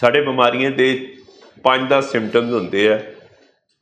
ਸਾਡੇ ਬਿਮਾਰੀਆਂ ਦੇ ਪੰਜ ਦਾ ਸਿੰਪਟਮਸ ਹੁੰਦੇ ਆ।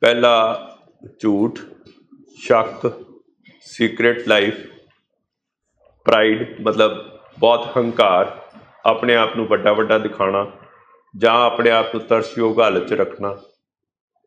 ਪਹਿਲਾ, ਝੂਠ, ਸ਼ੱਕ ਸੀਕ੍ਰੀਟ ਲਾਈਫ ਪ੍ਰਾਈਡ ਮਤਲਬ ਬਹੁਤ ਹੰਕਾਰ, ਆਪਣੇ ਆਪ ਨੂੰ ਵੱਡਾ ਵੱਡਾ ਦਿਖਾਣਾ ਜਾਂ ਆਪਣੇ ਆਪ ਨੂੰ ਤਰਸਯੋਗ ਹਾਲਤ 'ਚ ਰੱਖਣਾ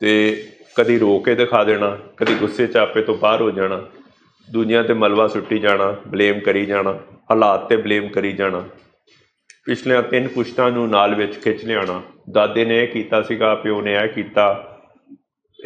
ਤੇ ਕਦੀ ਰੋ ਕੇ ਦਿਖਾ ਦੇਣਾ, ਕਦੀ ਗੁੱਸੇ 'ਚ ਆਪੇ ਤੋਂ ਬਾਹਰ ਹੋ ਜਾਣਾ, ਦੁਨੀਆ ਤੇ ਮਲਵਾ ਸੁੱਟੀ ਜਾਣਾ, ਬਲੇਮ ਕਰੀ ਜਾਣਾ, ਹਾਲਾਤ ਤੇ ਬਲੇਮ ਕਰੀ ਜਾਣਾ। ਪਿਛਲੀਆਂ ਤਿੰਨ ਪੁਸ਼ਤਾਂ ਨੂੰ ਨਾਲ ਵਿੱਚ ਖਿੱਚ ਲਿਆਣਾ ਦਾਦੇ ਨੇ ਇਹ ਕੀਤਾ ਸੀਗਾ, ਪਿਓ ਨੇ ਇਹ ਕੀਤਾ।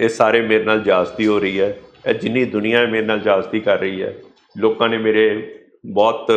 ਇਹ ਸਾਰੇ ਮੇਰੇ ਨਾਲ ਜਾਸਤੀ ਹੋ ਰਹੀ ਹੈ। ਇਹ ਜਿੰਨੀ ਦੁਨੀਆ ਮੇਰੇ ਨਾਲ ਜਾਸਤੀ ਕਰ ਰਹੀ ਹੈ। ਲੋਕਾਂ ਨੇ ਮੇਰੇ ਬਹੁਤ,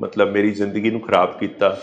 ਮਤਲਬ ਮੇਰੀ ਜ਼ਿੰਦਗੀ ਨੂੰ ਖਰਾਬ ਕੀਤਾ।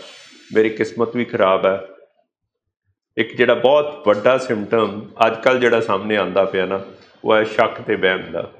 ਮੇਰੀ ਕਿਸਮਤ ਵੀ ਖਰਾਬ ਹੈ। ਇੱਕ ਜਿਹੜਾ ਬਹੁਤ ਵੱਡਾ ਸਿੰਪਟਮ ਅੱਜ ਕੱਲ ਜਿਹੜਾ ਸਾਹਮਣੇ ਆਂਦਾ ਪਿਆ ਨਾ, ਉਹ ਹੈ ਸ਼ੱਕ ਤੇ ਵਹਿਮ ਦਾ।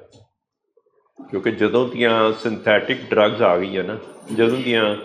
ਕਿਉਂਕਿ ਜਦੋਂ ਦੀਆਂ ਸਿੰਥੈਟਿਕ ਡਰੱਗਸ ਆ ਗਈਆਂ ਨਾ, ਜਦੋਂ ਦੀਆਂ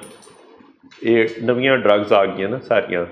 ਇਹ ਨਵੀਆਂ ਡਰੱਗਸ ਆ ਗਈਆਂ ਨਾ ਸਾਰੀਆਂ,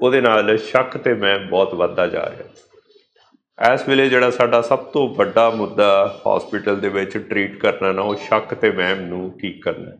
ਉਹਦੇ ਨਾਲ ਸ਼ੱਕ ਤੇ ਮੈਂ ਬਹੁਤ ਵੱਧਦਾ ਜਾ ਰਿਹਾ। ਇਸ ਵੇਲੇ ਜਿਹੜਾ ਸਾਡਾ ਸਭ ਤੋਂ ਵੱਡਾ ਮੁੱਦਾ ਹਸਪੀਟਲ ਦੇ ਵਿੱਚ ਟ੍ਰੀਟ ਕਰਨਾ ਨਾ, ਉਹ ਸ਼ੱਕ ਤੇ ਵਹਿਮ ਨੂੰ ਠੀਕ ਕਰਨਾ।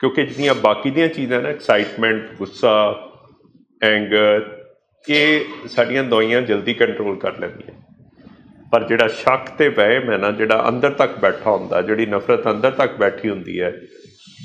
ਕਿਉਂਕਿ ਜਿਹੜੀਆਂ ਬਾਕੀ ਦੀਆਂ ਚੀਜ਼ਾਂ ਨਾ ਐਕਸਾਈਟਮੈਂਟ ਗੁੱਸਾ ਐਂਗਰ ਇਹ ਸਾਡੀਆਂ ਦਵਾਈਆਂ ਜਲਦੀ ਕੰਟਰੋਲ ਕਰ ਲੈਂਦੀਆਂ। ਪਰ ਜਿਹੜਾ ਸ਼ੱਕ ਤੇ ਵਹਿਮ ਹੈ ਨਾ, ਜਿਹੜਾ ਅੰਦਰ ਤੱਕ ਬੈਠਾ ਹੁੰਦਾ, ਜਿਹੜੀ ਨਫ਼ਰਤ ਅੰਦਰ ਤੱਕ ਬੈਠੀ ਹੁੰਦੀ ਹੈ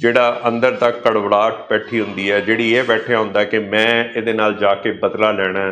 ਜਿਹੜਾ ਅੰਦਰ ਤੱਕ ਕੜਵੜਾਟ ਬੈਠੀ ਹੁੰਦੀ ਹੈ, ਜਿਹੜੀ ਇਹ ਬੈਠਿਆ ਹੁੰਦਾ ਕਿ ਮੈਂ ਇਹਦੇ ਨਾਲ ਜਾ ਕੇ ਬਦਲਾ ਲੈਣਾ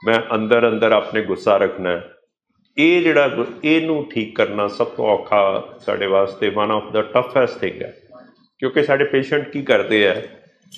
ਮੈਂ ਅੰਦਰ ਅੰਦਰ ਆਪਣੇ ਗੁੱਸਾ ਰੱਖਣਾ ਇਹ ਜਿਹੜਾ ਇਹਨੂੰ ਠੀਕ ਕਰਨਾ ਸਭ ਤੋਂ ਔਖਾ ਸਾਡੇ ਵਾਸਤੇ one of the toughest thing ਹੈ। ਕਿਉਂਕਿ ਸਾਡੇ ਪੇਸ਼ੈਂਟ ਕੀ ਕਰਦੇ ਆ,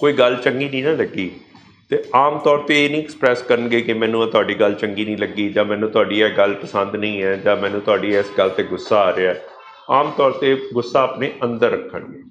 ਕੋਈ ਗੱਲ ਚੰਗੀ ਨਹੀਂ ਨਾ ਲੱਗੀ। ਤੇ ਆਮ ਤੌਰ ਤੇ ਇਹ ਨਹੀਂ ਐਕਸਪ੍ਰੈਸ ਕਰਨਗੇ ਕਿ ਮੈਨੂੰ ਤੁਹਾਡੀ ਗੱਲ ਚੰਗੀ ਨਹੀਂ ਲੱਗੀ, ਜਾਂ ਮੈਨੂੰ ਤੁਹਾਡੀ ਇਹ ਗੱਲ ਪਸੰਦ ਨਹੀਂ ਹੈ, ਜਾਂ ਮੈਨੂੰ ਤੁਹਾਡੀ ਇਸ ਗੱਲ ਤੇ ਗੁੱਸਾ ਆ ਰਿਹਾ ਆਮ ਤੌਰ ਤੇ ਗੁੱਸਾ ਆਪਣੇ ਅੰਦਰ ਰੱਖਣਗੇ।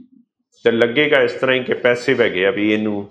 ਤੇ ਲੱਗੇਗਾ ਇਸ ਤਰ੍ਹਾਂ ਹੀ ਕਿ ਪੈਸੇ ਵਗੇ ਆ ਵੀ ਇਹਨੂੰ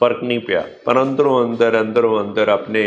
ਫ਼ਰਕ ਨਹੀਂ ਪਿਆ। ਪਰ ਅੰਦਰੋਂ ਅੰਦਰ ਅੰਦਰੋਂ ਅੰਦਰ ਆਪਣੇ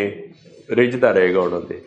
ਰਿੱਝਦਾ ਰਹੇਗਾ ਉਹਨਾਂ ਦੇ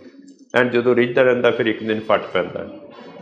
ਐਂਡ ਜਦੋਂ ਰਿੱਝਦਾ ਰਹਿੰਦਾ ਫਿਰ ਇੱਕ ਦਿਨ ਫਟ ਪੈਂਦਾ।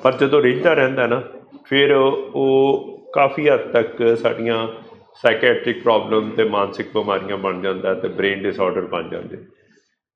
ਪਰ ਜਦੋਂ ਰਿੱਝਦਾ ਰਹਿੰਦਾ ਨਾ, ਫਿਰ ਉਹ ਕਾਫੀ ਹੱਦ ਤੱਕ ਸਾਡੀਆਂ ਸਾਈਕੈਟ੍ਰਿਕ ਪ੍ਰੋਬਲਮ ਤੇ ਮਾਨਸਿਕ ਬਿਮਾਰੀਆਂ ਬਣ ਜਾਂਦਾ ਤੇ ਬ੍ਰੇਨ ਡਿਸਆਰਡਰ ਬਣ ਜਾਂਦੇ।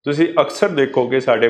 ਤੁਸੀਂ ਅਕਸਰ ਦੇਖੋਗੇ ਸਾਡੇ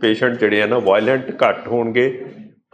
ਪੇਸ਼ੈਂਟ ਜਿਹੜੇ ਆ ਨਾ ਵਾਇਲੈਂਟ ਘੱਟ ਹੋਣਗੇ।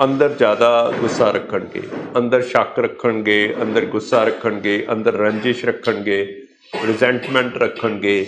ਅੰਦਰ ਜ਼ਿਆਦਾ ਗੁੱਸਾ ਰੱਖਣਗੇ, ਅੰਦਰ ਸ਼ੱਕ ਰੱਖਣਗੇ, ਅੰਦਰ ਗੁੱਸਾ ਰੱਖਣਗੇ, ਅੰਦਰ ਰੰਜਿਸ਼ ਰੱਖਣਗੇ ਰਿਜ਼ੈਂਟਮੈਂਟ ਰੱਖਣਗੇ।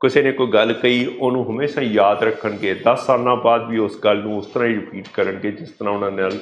ਕਿਸੇ ਨੇ ਕੋਈ ਗੱਲ ਕਹੀ, ਉਹਨੂੰ ਹਮੇਸ਼ਾ ਯਾਦ ਰੱਖਣਗੇ। 10 ਸਾਲਾਂ ਬਾਅਦ ਵੀ ਉਸ ਗੱਲ ਨੂੰ ਉਸ ਤਰ੍ਹਾਂ ਹੀ ਰਿਪੀਟ ਕਰਨਗੇ, ਜਿਸ ਤਰ੍ਹਾਂ ਉਹਨਾਂ ਨਾਲ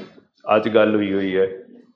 ਅੱਜ ਗੱਲ ਹੋਈ ਹੋਈ ਹੈ।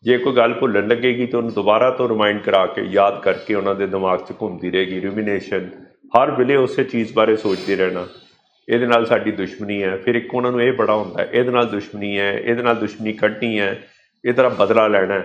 ਜੇ ਕੋਈ ਗੱਲ ਭੁੱਲਣ ਲੱਗੇਗੀ ਤਾਂ ਉਹਨੂੰ ਦੁਬਾਰਾ ਤੋਂ ਰਿਮਾਈਂਡ ਕਰਾ ਕੇ, ਯਾਦ ਕਰਕੇ ਉਹਨਾਂ ਦੇ ਦਿਮਾਗ 'ਚ ਘੁੰਮਦੀ ਰਹੇਗੀ ਰੂਮੀਨੇਸ਼ਨ ਹਰ ਵੇਲੇ ਉਸੇ ਚੀਜ਼ ਬਾਰੇ ਸੋਚਦੇ ਰਹਿਣਾ। ਇਹਦੇ ਨਾਲ ਸਾਡੀ ਦੁਸ਼ਮਣੀ ਹੈ। ਫਿਰ ਇੱਕ ਉਹਨਾਂ ਨੂੰ ਇਹ ਬੜਾ ਹੁੰਦਾ, ਇਹਦੇ ਨਾਲ ਦੁਸ਼ਮਣੀ ਹੈ, ਇਹਦੇ ਨਾਲ ਦੁਸ਼ਮਣੀ ਕੱਢਣੀ ਹੈ, ਇਹ ਤਰ੍ਹਾਂ ਬਦਲਾ ਲੈਣਾ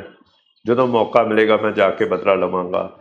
ਜਦੋਂ ਮੌਕਾ ਮਿਲੇਗਾ, ਮੈਂ ਜਾ ਕੇ ਬਦਲਾ ਲਵਾਂਗਾ।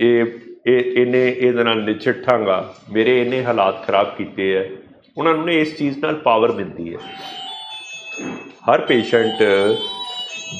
ਇਹ ਇਹ, ਇਹਨੇ ਇਹਦੇ ਨਾਲ ਨਿਚਟਾਂਗਾ ਮੇਰੇ ਇਹਨੇ ਹਾਲਾਤ ਖਰਾਬ ਕੀਤੇ ਹੈ। ਉਹਨਾਂ ਨੂੰ ਇਸ ਚੀਜ਼ ਨਾਲ ਪਾਵਰ ਮਿਲਦੀ ਹੈ। ਹਰ ਪੇਸ਼ੈਂਟ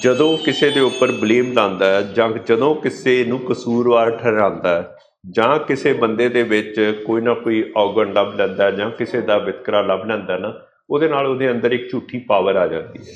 ਜਦੋਂ ਕਿਸੇ ਦੇ ਉੱਪਰ ਬਲੇਮ ਲਾਉਂਦਾ ਹੈ ਜਾਂ ਜਦੋਂ ਕਿਸੇ ਨੂੰ ਕਸੂਰਵਾਰ ਠਹਿਰਾਉਂਦਾ ਹੈ ਜਾਂ ਕਿਸੇ ਬੰਦੇ ਦੇ ਵਿੱਚ ਕੋਈ ਨਾ ਕੋਈ ਔਗਣ ਲੱਭ ਲੈਂਦਾ ਜਾਂ ਕਿਸੇ ਦਾ ਵਿਤਕਰਾ ਲੱਭ ਲੈਂਦਾ ਨਾ, ਉਹਦੇ ਨਾਲ ਉਹਦੇ ਅੰਦਰ ਇੱਕ ਝੂਠੀ ਪਾਵਰ ਆ ਜਾਂਦੀ ਹੈ।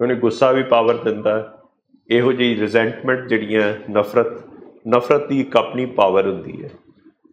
ਉਹਨੇ ਗੁੱਸਾ ਵੀ ਪਾਵਰ ਦਿੰਦਾ, ਇਹੋ ਜਿਹੀ ਰਿਜ਼ੈਂਟਮੈਂਟ ਜਿਹੜੀਆਂ ਨਫ਼ਰਤ ਨਫ਼ਰਤ ਦੀ ਇੱਕ ਆਪਣੀ ਪਾਵਰ ਹੁੰਦੀ ਹੈ।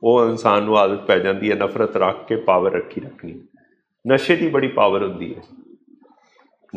ਉਹ ਇਨਸਾਨ ਨੂੰ ਆਦਤ ਪੈ ਜਾਂਦੀ ਹੈ ਨਫ਼ਰਤ ਰੱਖ ਕੇ ਪਾਵਰ ਰੱਖੀ ਰੱਖਣੀ। ਨਸ਼ੇ ਦੀ ਬੜੀ ਪਾਵਰ ਹੁੰਦੀ ਹੈ।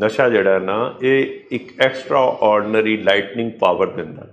ਨਸ਼ਾ ਜਿਹੜਾ ਨਾ, ਇਹ ਇੱਕ ਐਕਸਟਰਾ ਆਰਡੀਨਰੀ ਲਾਈਟਨਿੰਗ ਪਾਵਰ ਦਿੰਦਾ।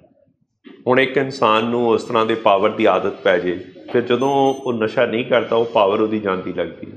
ਹੁਣ ਇੱਕ ਇਨਸਾਨ ਨੂੰ ਉਸ ਤਰ੍ਹਾਂ ਦੇ ਪਾਵਰ ਦੀ ਆਦਤ ਪੈ ਜੇ, ਫਿਰ ਜਦੋਂ ਉਹ ਨਸ਼ਾ ਨਹੀਂ ਕਰਦਾ, ਉਹ ਪਾਵਰ ਉਹਦੀ ਜਾਂਦੀ ਲੱਗਦੀ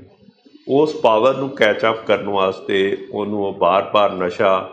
ਉਸ ਪਾਵਰ ਨੂੰ ਕੈਚ ਅਪ ਕਰਨ ਵਾਸਤੇ ਉਹਨੂੰ ਉਹ ਬਾਰ-ਬਾਰ ਨਸ਼ਾ,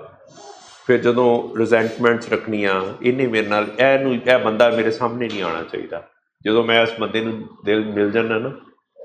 ਫਿਰ ਜਦੋਂ ਰਿਜ਼ੈਂਟਮੈਂਟਸ ਰੱਖਣੀਆਂ, ਇਹਨੇ ਮੇਰੇ ਨਾਲ, ਇਹ ਨੂੰ, ਇਹ ਬੰਦਾ ਮੇਰੇ ਸਾਹਮਣੇ ਨਹੀਂ ਆਉਣਾ ਚਾਹੀਦਾ। ਜਦੋਂ ਮੈਂ ਇਸ ਬੰਦੇ ਨੂੰ ਦਿਲ ਮਿਲ ਜਾਂਦਾ ਨਾ,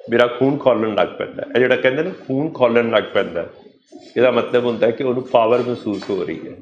ਮੇਰਾ ਖੂਨ ਖੋਲਣ ਲੱਗ ਪੈਂਦਾ ਇਹ ਜਿਹੜਾ ਕਹਿੰਦੇ ਨੇ, ਖੂਨ ਖੋਲਣ ਲੱਗ ਪੈਂਦਾ ਇਹਦਾ ਮਤਲਬ ਹੁੰਦਾ ਕਿ ਉਹਨੂੰ ਪਾਵਰ ਮਹਿਸੂਸ ਹੋ ਰਹੀ ਹੈ।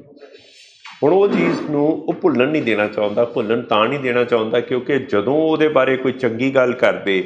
ਹੁਣ ਉਹ ਚੀਜ਼ ਨੂੰ ਉਹ ਭੁੱਲਣ ਨਹੀਂ ਦੇਣਾ ਚਾਹੁੰਦਾ, ਭੁੱਲਣ ਤਾਂ ਨਹੀਂ ਦੇਣਾ ਚਾਹੁੰਦਾ ਕਿਉਂਕਿ ਜਦੋਂ ਉਹਦੇ ਬਾਰੇ ਕੋਈ ਚੰਗੀ ਗੱਲ ਕਰਦੇ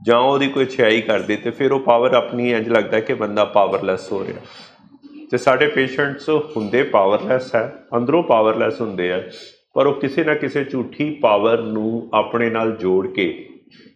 ਜਾਂ ਉਹਦੀ ਕੋਈ ਛਿਆਈ ਕਰਦੇ ਤੇ ਫਿਰ ਉਹ ਪਾਵਰ ਆਪਣੀ ਇੰਜ ਲੱਗਦਾ ਕਿ ਬੰਦਾ ਪਾਵਰਲੈਸ ਹੋ ਰਿਹਾ। ਤੇ ਸਾਡੇ ਪੇਸ਼ੈਂਟਸ ਹੁੰਦੇ ਪਾਵਰਲੈਸ ਹੈ, ਅੰਦਰੋਂ ਪਾਵਰਲੈਸ ਹੁੰਦੇ ਆ, ਪਰ ਉਹ ਕਿਸੇ ਨਾ ਕਿਸੇ ਝੂਠੀ ਪਾਵਰ ਨੂੰ ਆਪਣੇ ਨਾਲ ਜੋੜ ਕੇ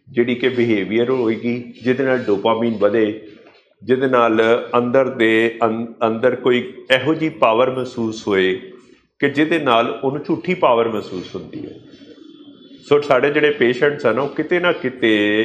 ਜਿਹੜੀ ਕਿ ਬਿਹੇਵੀਅਰ ਹੋਏਗੀ, ਜਿਹਦੇ ਨਾਲ ਡੋਪਾਮਾਈਨ ਵਧੇ, ਜਿਹਦੇ ਨਾਲ ਅੰਦਰ ਦੇ ਅੰਦਰ ਕੋਈ ਇਹੋ ਜੀ ਪਾਵਰ ਮਹਿਸੂਸ ਹੋਏ ਕਿ ਜਿਹਦੇ ਨਾਲ ਉਹਨੂੰ ਝੂਠੀ ਪਾਵਰ ਮਹਿਸੂਸ ਹੁੰਦੀ ਹੈ। ਸੋ ਸਾਡੇ ਜਿਹੜੇ ਪੇਸ਼ੈਂਟਸ ਹਨ, ਉਹ ਕਿਤੇ ਨਾ ਕਿਤੇ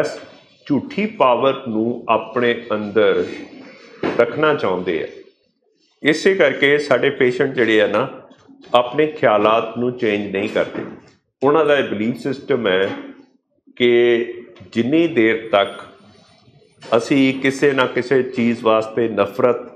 ਇਸ ਝੂਠੀ ਪਾਵਰ ਨੂੰ ਆਪਣੇ ਅੰਦਰ ਰੱਖਣਾ ਚਾਹੁੰਦੇ ਆ। ਇਸੇ ਕਰਕੇ ਸਾਡੇ ਪੇਸ਼ੈਂਟ ਜਿਹੜੇ ਆ ਨਾ, ਆਪਣੇ ਖਿਆਲਾਤ ਨੂੰ ਚੇਂਜ ਨਹੀਂ ਕਰਦੇ। ਉਹਨਾਂ ਦਾ ਇਹ ਬਲੀਫ ਸਿਸਟਮ ਹੈ ਕਿ ਜਿੰਨੀ ਦੇਰ ਤੱਕ ਅਸੀਂ ਕਿਸੇ ਨਾ ਕਿਸੇ ਚੀਜ਼ ਵਾਸਤੇ ਨਫ਼ਰਤ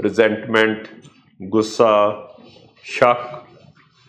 ਰਿਜ਼ੈਂਟਮੈਂਟ ਗੁੱਸਾ ਸ਼ੱਕ,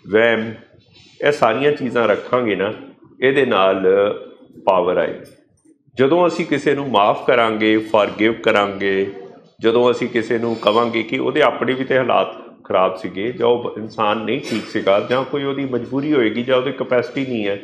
ਵਹਿਮ, ਇਹ ਸਾਰੀਆਂ ਚੀਜ਼ਾਂ ਰੱਖਾਂਗੇ ਨਾ, ਇਹਦੇ ਨਾਲ ਪਾਵਰ ਆਏ ਜਦੋਂ ਅਸੀਂ ਕਿਸੇ ਨੂੰ ਮਾਫ ਕਰਾਂਗੇ ਫੋਰਗਿਵ ਕਰਾਂਗੇ, ਜਦੋਂ ਅਸੀਂ ਕਿਸੇ ਨੂੰ ਕਵਾਂਗੇ ਕਿ ਉਹਦੇ ਆਪਣੇ ਵੀ ਤੇ ਹਾਲਾਤ ਖਰਾਬ ਸੀਗੇ, ਜਾਂ ਉਹ ਇਨਸਾਨ ਨਹੀਂ ਠੀਕ ਸੀਗਾ, ਜਾਂ ਕੋਈ ਉਹਦੀ ਮਜਬੂਰੀ ਹੋਏਗੀ, ਜਾਂ ਉਹਦੀ ਕਪੈਸਿਟੀ ਨਹੀਂ ਹੈ,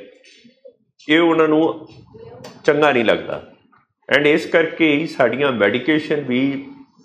ਇਹ ਉਹਨਾਂ ਨੂੰ ਚੰਗਾ ਨਹੀਂ ਲੱਗਦਾ। ਐਂਡ ਇਸ ਕਰਕੇ ਹੀ ਸਾਡੀਆਂ ਮੈਡੀਕੇਸ਼ਨ ਵੀ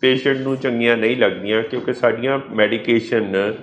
ਪੇਸ਼ੈਂਟ ਨੂੰ ਚੰਗੀਆਂ ਨਹੀਂ ਲੱਗਦੀਆਂ, ਕਿਉਂਕਿ ਸਾਡੀਆਂ ਮੈਡੀਕੇਸ਼ਨ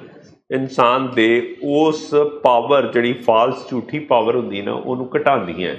ਇਨਸਾਨ ਦੇ ਉਸ ਪਾਵਰ ਜਿਹੜੀ ਫਾਲਸ ਝੂਠੀ ਪਾਵਰ ਹੁੰਦੀ ਨਾ, ਉਹਨੂੰ ਘਟਾਉਂਦੀਆਂ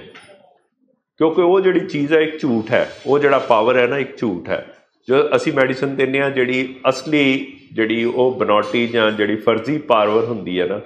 ਕਿਉਂਕਿ ਉਹ ਜਿਹੜੀ ਚੀਜ਼ ਹੈ, ਇੱਕ ਝੂਠ ਹੈ। ਉਹ ਜਿਹੜਾ ਪਾਵਰ ਹੈ ਨਾ, ਇੱਕ ਝੂਠ ਹੈ। ਜੋ ਅਸੀਂ ਮੈਡੀਸਨ ਦਿੰਦੇ ਆ ਜਿਹੜੀ ਅਸਲੀ ਜਿਹੜੀ ਉਹ ਬਨੌਟੀ ਜਾਂ ਜਿਹੜੀ ਫਰਜ਼ੀ ਪਾਵਰ ਹੁੰਦੀ ਹੈ ਨਾ,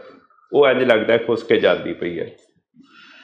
ਉਹ ਇੰਜ ਲੱਗਦਾ ਖੁੱਸ ਕੇ ਜਾਂਦੀ ਪਈ ਹੈ।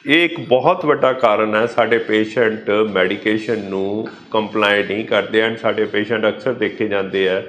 ਇਹ ਇੱਕ ਬਹੁਤ ਵੱਡਾ ਕਾਰਨ ਹੈ, ਸਾਡੇ ਪੇਸ਼ੈਂਟ ਮੈਡੀਕੇਸ਼ਨ ਨੂੰ ਕੰਪਲਾਈ ਨਹੀਂ ਕਰਦੇ ਐਂਡ ਸਾਡੇ ਪੇਸ਼ੈਂਟ ਅਕਸਰ ਦੇਖੇ ਜਾਂਦੇ ਆ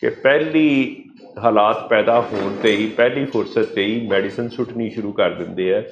ਕਿ ਪਹਿਲੀ ਹਾਲਾਤ ਪੈਦਾ ਹੋਣ ਤੇ ਹੀ ਪਹਿਲੀ ਫੁਰਸਤ ਤੇ ਹੀ ਮੈਡੀਸਨ ਸੁੱਟਣੀ ਸ਼ੁਰੂ ਕਰ ਦਿੰਦੇ ਆ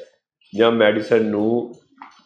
ਜਾਂ ਮੈਡੀਸਨ ਨੂੰ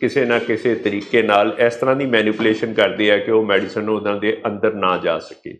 ਕਿਸੇ ਨਾ ਕਿਸੇ ਤਰੀਕੇ ਨਾਲ ਇਸ ਤਰ੍ਹਾਂ ਦੀ ਮੈਨੀਪੂਲੇਸ਼ਨ ਕਰਦੇ ਆ ਕਿ ਉਹ ਮੈਡੀਸਨ ਉਹਨਾਂ ਦੇ ਅੰਦਰ ਨਾ ਜਾ ਸਕੇ।